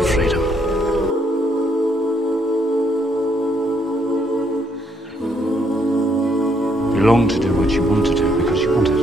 for freedom. You long to do what you want to do because you want it.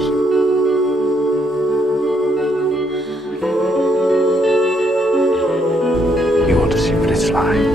You want to see what it's like.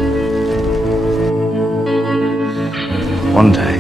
One day,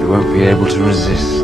you won't be able to resist.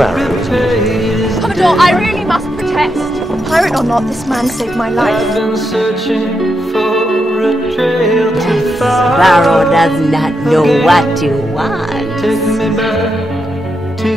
Not Sparrow. prepared. Commodore, I really must protest. Pirate or not, this man saved my I've life. been searching for a trail to follow. Sparrow does not know what you want. Take me back to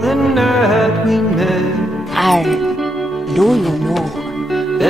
the night we met, Pirate, do you know?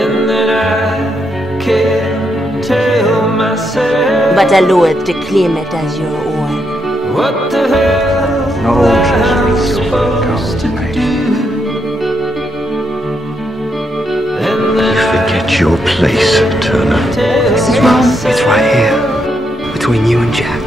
and then I can't tell myself But allow it to claim it as your own. what the hell No treasure your place, Turner. This is wrong. It's right here, between you and Jack.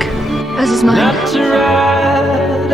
As is mine. not to ride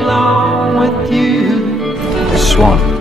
along with you. The swan.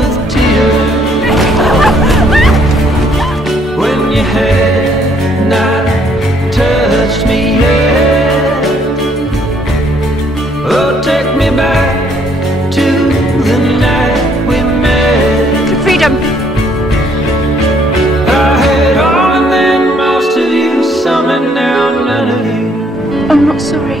I'm not sorry.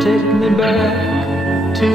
Take me back to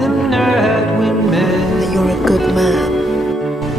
the night we met. You're a good man.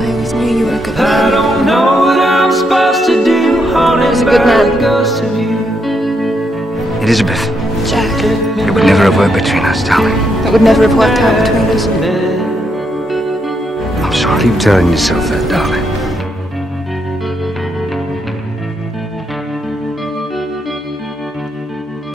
I always knew you were a good man. I don't know what I'm supposed to do, haunted He's a good man. ghost of you. Elizabeth, Jack, Take it would never have worked between us, darling. That would never have worked out between us. met. I'm sorry. Keep telling yourself that, darling.